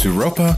To Ropa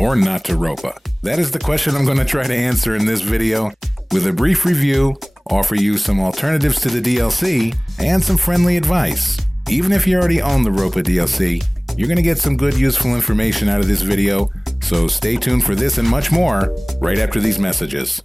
or not to Ropa? That is the question I'm going to try to answer in this video with a brief review, offer you some alternatives to the DLC, and some friendly advice. Even if you already own the Ropa DLC, you're going to get some good useful information out of this video, so stay tuned for this and much more right after these messages.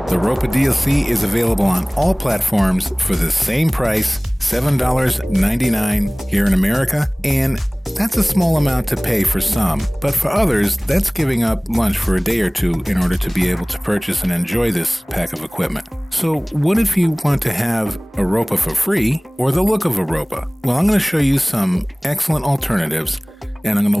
The Ropa DLC is available on all platforms for the same price, $7.99 here in America, and that's a small amount to pay for some, but for others, that's giving up lunch for a day or two in order to be able to purchase and enjoy this pack of equipment. So, what if you want to have a Ropa for free or the look of a Ropa? Well, I'm going to show you some excellent alternatives and I'm going to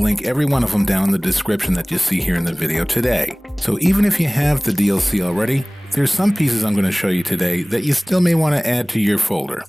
link every one of them down in the description that you see here in the video today. So even if you have the DLC already, there's some pieces I'm going to show you today that you still may want to add to your folder.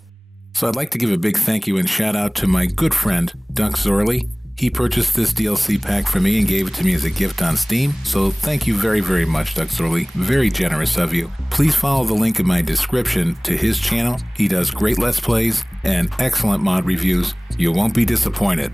So I'd like to give a big thank you and shout out to my good friend, Duck Zorly. He purchased this DLC pack for me and gave it to me as a gift on Steam, so thank you very, very much, Duck Zorly. Very generous of you. Please follow the link in my description to his channel. He does great Let's Plays and excellent mod reviews. You won't be disappointed.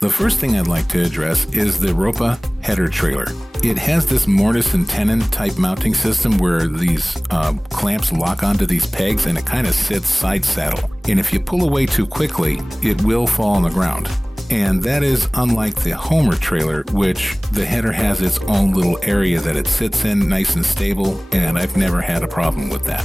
The first thing I'd like to address is the Ropa header trailer. It has this mortise and tenon type mounting system where these uh, clamps lock onto these pegs and it kind of sits side saddle. And if you pull away too quickly, it will fall on the ground. And that is unlike the Holmer trailer, which the header has its own little area that it sits in, nice and stable, and I've never had a problem with that.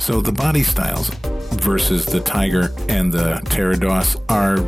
So the body styles versus the Tiger and the Terra Dos are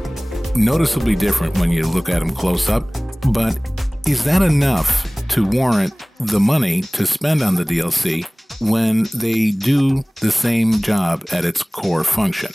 noticeably different when you look at them close up, but is that enough to warrant the money to spend on the DLC when they do the same job at its core function?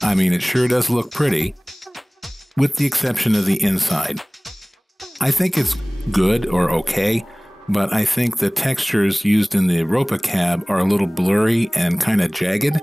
I mean, it sure does look pretty, with the exception of the inside. I think it's good or okay but I think the textures used in the Ropa cab are a little blurry and kind of jagged,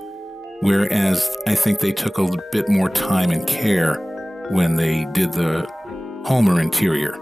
whereas I think they took a bit more time and care when they did the Holmer interior.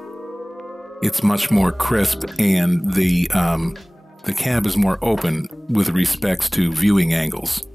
It's much more crisp, and the um, the cab is more open with respects to viewing angles.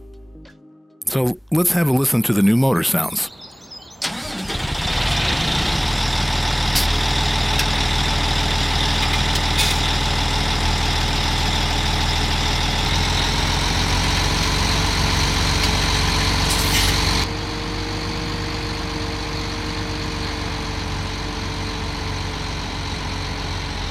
So let's have a listen to the new motor sounds.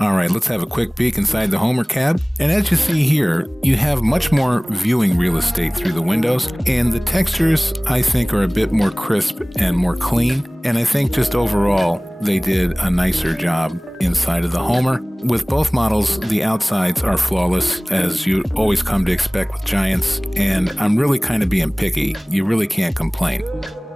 All right, let's have a quick peek inside the Holmer cab. And as you see here, you have much more viewing real estate through the windows, and the textures I think are a bit more crisp and more clean. And I think just overall, they did a nicer job inside of the Holmer. With both models, the outsides are flawless, as you always come to expect with Giants, and I'm really kind of being picky. You really can't complain.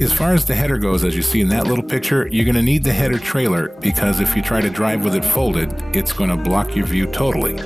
As far as the header goes, as you see in that little picture, you're going to need the header trailer because if you try to drive with it folded, it's going to block your view totally.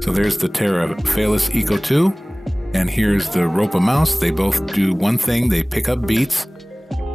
So there's the Terra Felis Eco 2, and here's the Ropa mouse. They both do one thing, they pick up beets.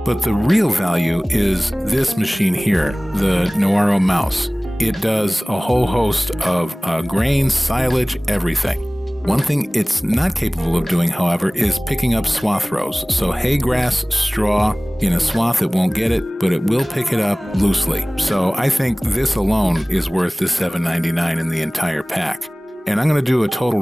But the real value is this machine here, the NawaRo mouse. It does a whole host of uh, silage, everything. One thing it's not capable of doing, however, is picking up swath rows. So hay grass, straw, in a swath it won't get it, but it will pick it up loosely. So I think this alone is worth the $7.99 in the entire pack. And I'm going to do a total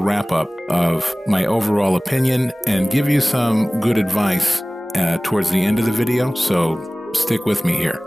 wrap up of my overall opinion and give you some good advice uh, towards the end of the video, so stick with me here.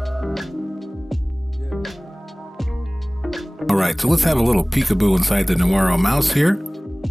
All right, so let's have a little peekaboo inside the NawaRo mouse here.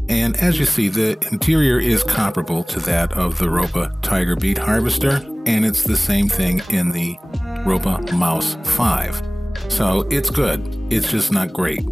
And as you see, the interior is comparable to that of the Ropa Tiger Beet Harvester, and it's the same thing in the Ropa Mouse 5. So it's good, it's just not great.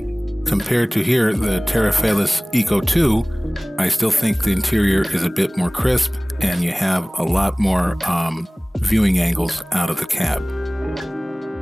Compared to here, the Terrafelis Eco 2, I still think the interior is a bit more crisp, and you have a lot more um, viewing angles out of the cab.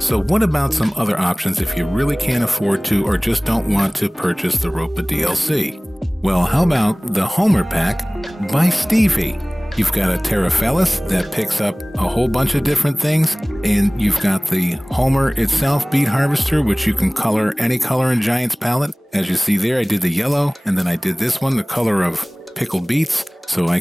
So, what about some other options if you really can't afford to or just don't want to purchase the Ropa DLC? Well, how about the Holmer Pack by Stevie? You've got a Terrafelis that picks up a whole bunch of different things, and you've got the Holmer itself beet harvester, which you can color any color in Giant's palette. As you see there, I did the yellow, and then I did this one, the color of pickled beets, so I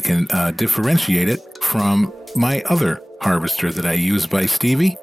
can uh, differentiate it from my other harvester that I use by Stevie.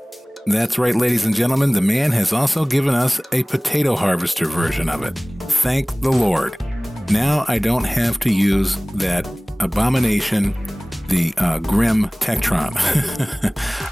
That's right, ladies and gentlemen, the man has also given us a potato harvester version of it. Thank the Lord. Now I don't have to use that abomination, the uh, Grimm Tectron.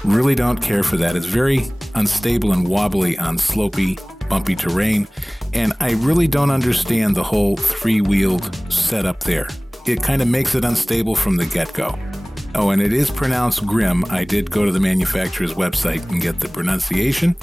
really don't care for that. It's very unstable and wobbly on slopey, bumpy terrain, and I really don't understand the whole three wheeled setup there. It kind of makes it unstable from the get go. Oh, and it is pronounced Grim. I did go to the manufacturer's website and get the pronunciation.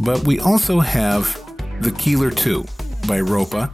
But we also have the Keiler 2 by Ropa,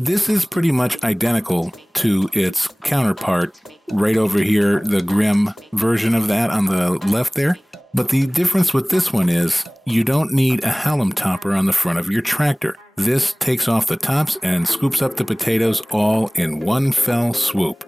this is pretty much identical to its counterpart right over here, the Grim version of that on the left there. But the difference with this one is you don't need a haulm topper on the front of your tractor. This takes off the tops and scoops up the potatoes all in one fell swoop.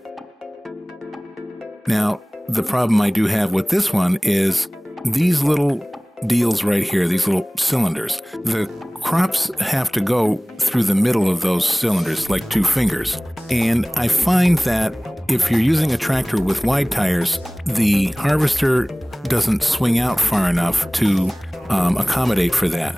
Now, the problem I do have with this one is these little deals right here, these little cylinders. The crops have to go through the middle of those cylinders like two fingers. And I find that if you're using a tractor with wide tires, the harvester doesn't swing out far enough to um, accommodate for that.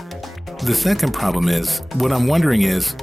The second problem is what I'm wondering is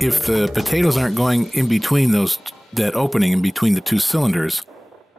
if the potatoes aren't going in between those that opening in between the two cylinders,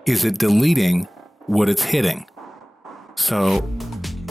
is it deleting what it's hitting? So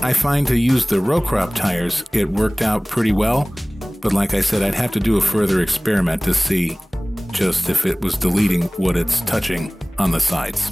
I find to use the row crop tires, it worked out pretty well. But like I said, I'd have to do a further experiment to see just if it was deleting what it's touching on the sides.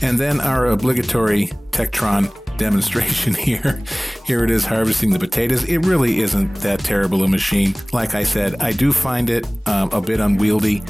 And then our obligatory Tectron demonstration here. Here it is harvesting the potatoes. It really isn't that terrible a machine. Like I said, I do find it um, a bit unwieldy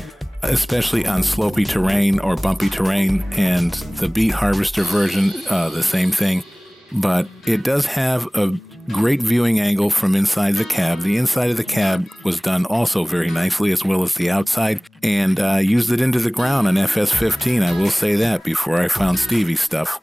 especially on slopy terrain or bumpy terrain. And the Beet Harvester version, uh, the same thing. But it does have a great viewing angle from inside the cab. The inside of the cab was done also very nicely, as well as the outside, and uh, used it into the ground on FS15. I will say that before I found Stevie's stuff.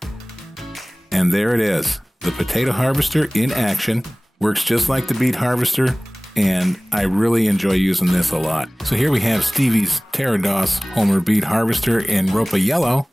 And there it is the potato harvester in action. Works just like the beet harvester, and I really enjoy using this a lot. So here we have Stevie's Terrados Holmer Beet Harvester in Ropa Yellow.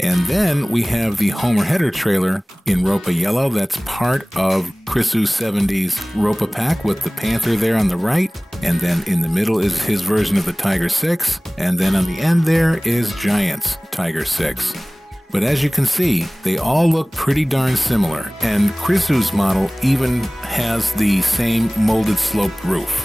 And then we have the Holmer Header trailer in Ropa Yellow. That's part of Chrisu 70's Ropa pack with the Panter there on the right. And then in the middle is his version of the Tiger 6. And then on the end there is Giant's Tiger 6. But as you can see, they all look pretty darn similar, and Chrisu's model even has the same molded sloped roof.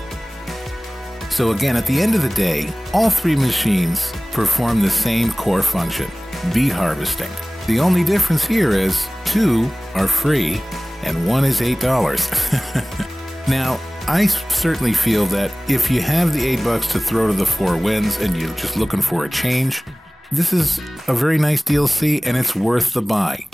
So again, at the end of the day, all three machines perform the same core function, beet harvesting. The only difference here is two are free and one is $8. now, I certainly feel that if you have the 8 bucks to throw to the four winds and you're just looking for a change, this is a very nice DLC and it's worth the buy.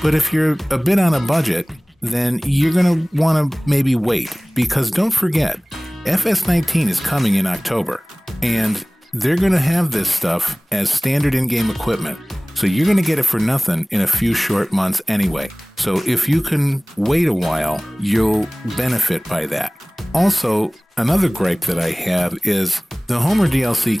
But if you're a bit on a budget, then you're going to want to maybe wait because don't forget, FS19 is coming in October and they're going to have this stuff as standard in game equipment. So you're going to get it for nothing in a few short months anyway. So if you can wait a while, you'll benefit by that. Also, another gripe that I have is the Holmer DLC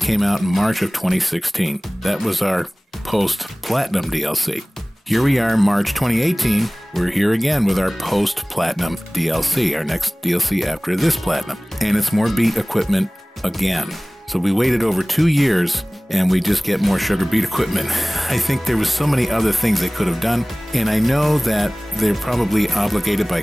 came out in March of 2016. That was our post Platinum DLC. Here we are, March 2018. We're here again with our post Platinum DLC, our next DLC after this Platinum. And it's more beet equipment again. So we waited over two years and we just get more sugar beet equipment. I think there was so many other things they could have done, and I know that they're probably obligated by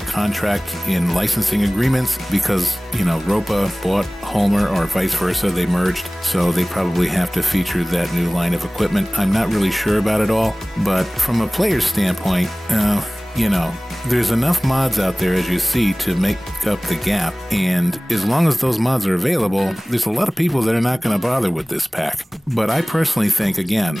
contract in licensing agreements because, you know, Ropa bought Holmer or vice versa, they merged, so they probably have to feature that new line of equipment. I'm not really sure about it all, but from a player's standpoint, uh, you know, there's enough mods out there, as you see, to make up the gap. And as long as those mods are available, there's a lot of people that are not going to bother with this pack. But I personally think, again,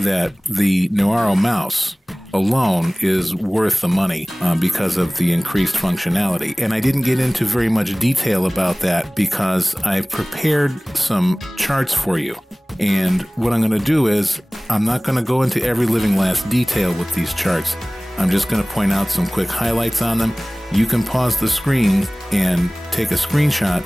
that the NawaRo mouse alone is worth the money uh, because of the increased functionality. And I didn't get into very much detail about that because I've prepared some charts for you. And what I'm going to do is, I'm not going to go into every living last detail with these charts. I'm just going to point out some quick highlights on them. You can pause the screen and take a screenshot.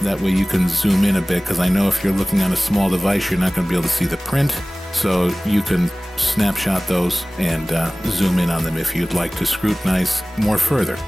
That way you can zoom in a bit because I know if you're looking on a small device, you're not going to be able to see the print. So you can snapshot those and uh, zoom in on them if you'd like to scrutinize more further.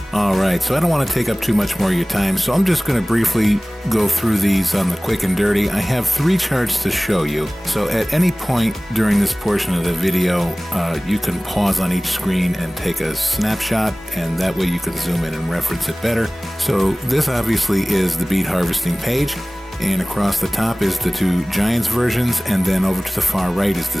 All right, so I don't want to take up too much more of your time, so I'm just going to briefly go through these on the quick and dirty. I have three charts to show you, so at any point during this portion of the video, uh, you can pause on each screen and take a snapshot, and that way you can zoom in and reference it better. So this obviously is the beet harvesting page. And across the top is the two Giants versions, and then over to the far right is the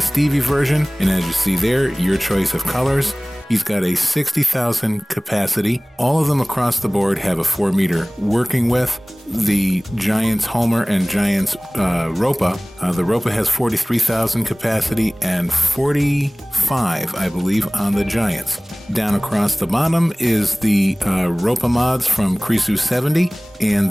Stevie version. And as you see there, your choice of colors. He's got a 60,000 capacity. All of them across the board have a 4 meter working width. The Giants Holmer and Giants uh, Ropa, uh, the Ropa has 43,000 capacity and 45, I believe, on the Giants. Down across the bottom is the uh, Ropa mods from Chrisu 70 and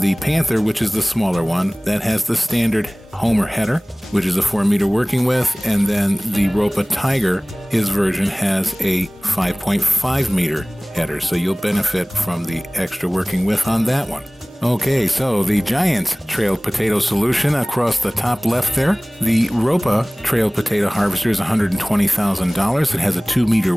the Panter, which is the smaller one, that has the standard Holmer header, which is a 4 meter working width, and then the Ropa Tiger, his version has a 5.5 meter header, so you'll benefit from the extra working width on that one. Okay, so the Giants trailed potato solution across the top left there. The Ropa trailed potato harvester is $120,000. It has a 2 meter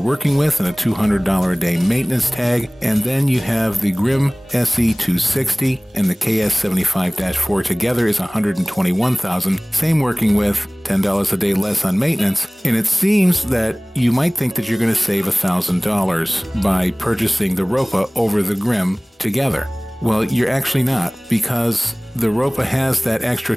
working width and a $200 a day maintenance tag. And then you have the Grimm SE260 and the KS75-4 together is $121,000. Same working width, $10 a day less on maintenance. And it seems that you might think that you're going to save $1,000 by purchasing the Ropa over the Grimm together. Well, you're actually not because the ROPA has that extra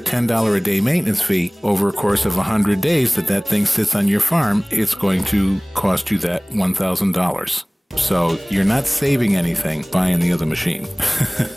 $10 a day maintenance fee over a course of 100 days that that thing sits on your farm. It's going to cost you that $1,000. So you're not saving anything buying the other machine,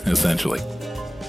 essentially.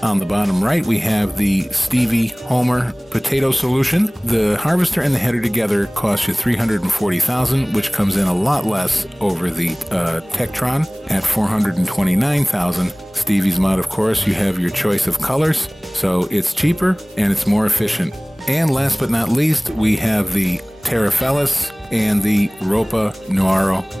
On the bottom right, we have the Stevie Holmer potato solution. The harvester and the header together cost you 340,000, which comes in a lot less over the uh, Tectron at 429,000. Stevie's mod, of course, you have your choice of colors, so it's cheaper and it's more efficient. And last but not least, we have the Terrafelis and the Ropa NawaRo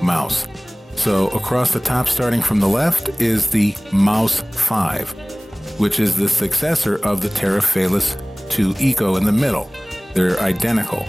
mouse. So across the top, starting from the left, is the Mouse 5 which is the successor of the Terrafelis 2 Eco in the middle. They're identical,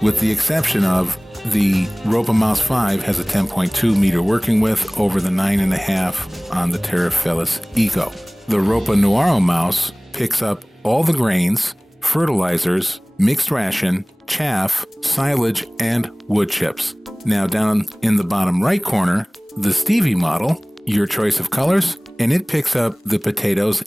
with the exception of the Ropa Mouse 5 has a 10.2 meter working width over the 9.5 on the Terrafelis Eco. The Ropa NawaRo mouse picks up all the grains, fertilizers, mixed ration, chaff, silage, and wood chips. Now, down in the bottom right corner, the Stevie model, your choice of colors, and it picks up the potatoes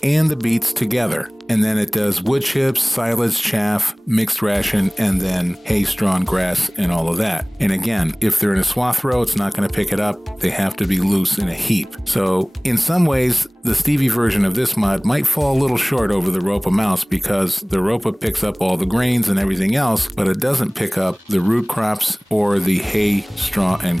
and the beets together. And then it does wood chips, silage, chaff, mixed ration, and then hay, straw, and grass, and all of that. And again, if they're in a swath row, it's not going to pick it up. They have to be loose in a heap. So, in some ways, the Stevie version of this mod might fall a little short over the Ropa mouse because the Ropa picks up all the grains and everything else, but it doesn't pick up the root crops or the hay, straw, and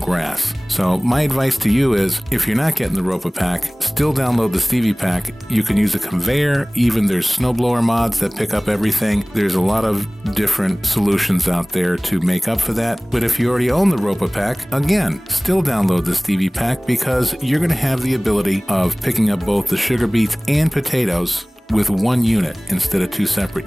grass. So, my advice to you is if you're not getting the Ropa pack, still download the Stevie pack. You can use a conveyor, even there's snowblower mods that pick up everything. There's a lot of different solutions out there to make up for that. But if you already own the Ropa pack, again, still download the Stevie pack because you're going to have the ability of picking up both the sugar beets and potatoes with one unit instead of two separate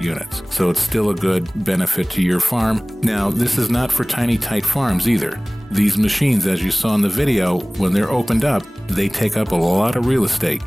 units. So it's still a good benefit to your farm. Now, this is not for tiny, tight farms either. These machines, as you saw in the video, when they're opened up, they take up a lot of real estate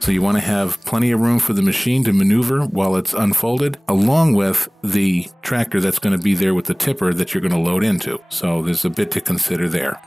So you want to have plenty of room for the machine to maneuver while it's unfolded, along with the tractor that's going to be there with the tipper that you're going to load into. So there's a bit to consider there.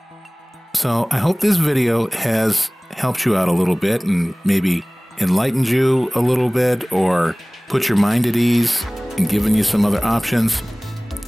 So I hope this video has helped you out a little bit and maybe enlightened you a little bit or put your mind at ease and given you some other options.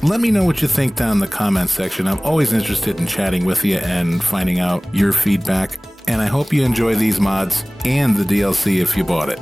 Let me know what you think down in the comments section. I'm always interested in chatting with you and finding out your feedback. And I hope you enjoy these mods and the DLC if you bought it.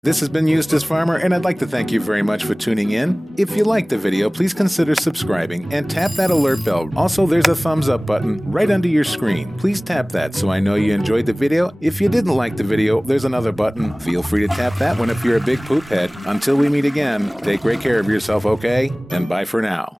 This has been Eustace Pharmer, and I'd like to thank you very much for tuning in. If you liked the video, please consider subscribing and tap that alert bell. Also, there's a thumbs up button right under your screen. Please tap that so I know you enjoyed the video. If you didn't like the video, there's another button. Feel free to tap that one if you're a big poop head. Until we meet again, take great care of yourself, okay? And bye for now.